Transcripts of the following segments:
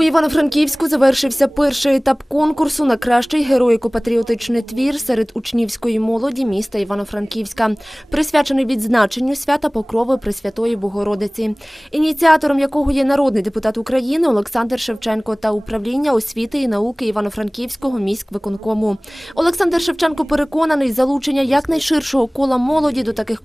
У Івано-Франківську завершився перший етап конкурсу на кращий героїко-патріотичний твір серед учнівської молоді міста Івано-Франківська, присвячений відзначенню свята Покрови Пресвятої Богородиці, ініціатором якого є народний депутат України Олександр Шевченко та управління освіти і науки Івано-Франківського міськвиконкому. Олександр Шевченко переконаний, залучення якнайширшого кола молоді до таких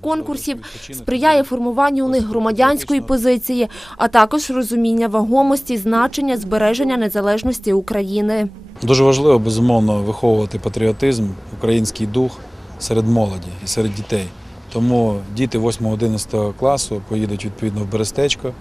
конкурсів сприяє формуванню у них громадянської позиції, а також розуміння вагомості значення збереження незалежності України. Дуже важливо, безумовно, виховувати патріотизм, український дух серед молоді і серед дітей. Тому діти 8-11 класу поїдуть відповідно в Берестечко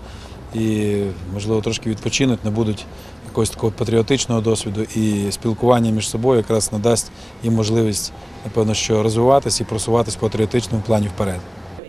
і, можливо, трошки відпочинуть, не будуть якогось такого патріотичного досвіду і спілкування між собою якраз надасть їм можливість, напевно, що розвиватися і просуватись патріотичному плані вперед.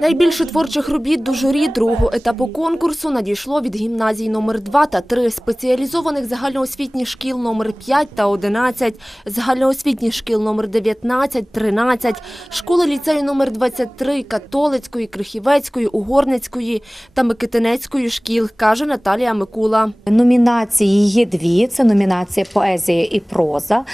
Найбільше творчих робіт до журі другого етапу конкурсу надійшло від гімназій номер 2 та 3, спеціалізованих загальноосвітніх шкіл номер 5 та 11, загальноосвітніх шкіл номер 19, 13, школи ліцею номер 23, католицької, крихівецької, угорницької та микитинецької шкіл, каже Наталія Микула. Номінації є дві: це номінація поезія і проза.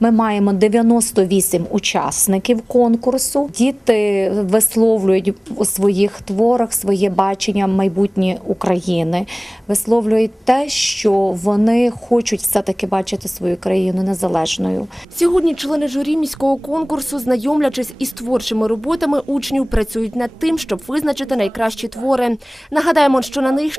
Ми маємо 98 учасників конкурсу. Діти висловлюють своїх творах своє бачення майбутнє України, висловлюють те, що вони хочуть все-таки бачити свою країну незалежною. Сьогодні члени журі міського конкурсу, знайомлячись із творчими роботами учнів, працюють над тим, щоб визначити найкращі твори. Нагадаємо, що на них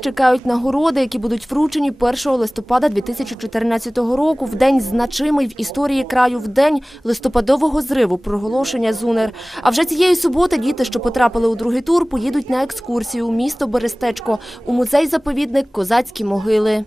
чекають нагороди, які будуть вручені 1 листопада 2014 року, в день значимий в історії краю, в день листопадового зриву проголошення ЗУНЕР. А вже цієї суботи діти, що потрапили у другий тур, поїдуть на екскурсію у місто Берестечко, у музей-заповідник Козацькі могили.